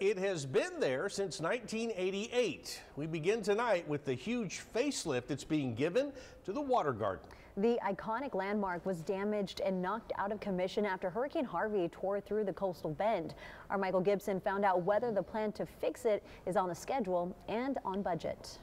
It has been there since 1988. We begin tonight with the huge facelift that's being given to the water garden. The iconic landmark was damaged and knocked out of commission after Hurricane Harvey tore through the coastal bend. Our Michael Gibson found out whether the plan to fix it is on the schedule and on budget.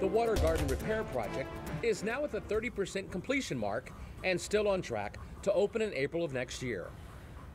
The Water Garden Repair Project is now at the 30% completion mark and still on track to open in April of next year.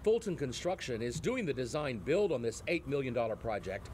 Fulton Construction is doing the design build on this $8 million project,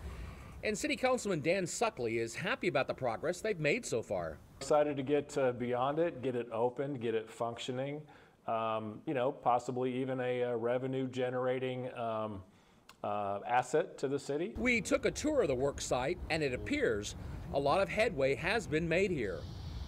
and City Councilman Dan Suckley is happy about the progress they've made so far. Excited to get uh, beyond it, get it open, get it functioning, um, you know, possibly even a, uh revenue generating um, uh, asset to the city. We took a tour of the work site, and it appears a lot of headway has been made here.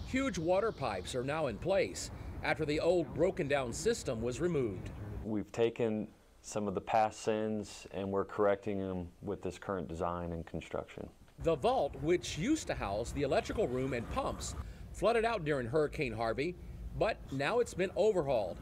Huge water pipes are now in place after the old broken down system was removed. We've taken some of the past sins and we're correcting them with this current design and construction. The vault, which used to house the electrical room and pumps, flooded out during Hurricane Harvey, but now it's been overhauled.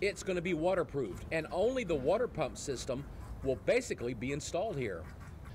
It's going to be waterproofed, and only the water pump system will basically be installed here.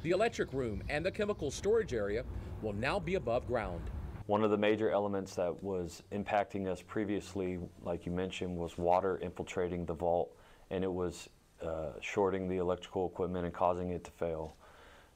The electric room and the chemical storage area will now be above ground. One of the major elements that was impacting us previously, like you mentioned, was water infiltrating the vault and it was uh, shorting the electrical equipment and causing it to fail.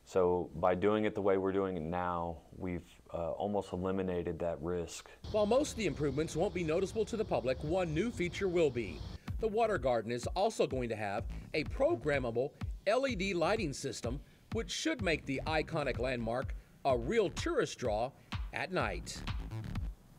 So by doing it the way we're doing it now, we've uh, almost eliminated that risk. While most of the improvements won't be noticeable to the public, one new feature will be. The water garden is also going to have a programmable LED lighting system, which should make the iconic landmark a real tourist draw at night.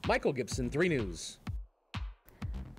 Michael Gibson, 3 News.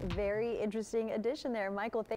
Very interesting addition there, Michael.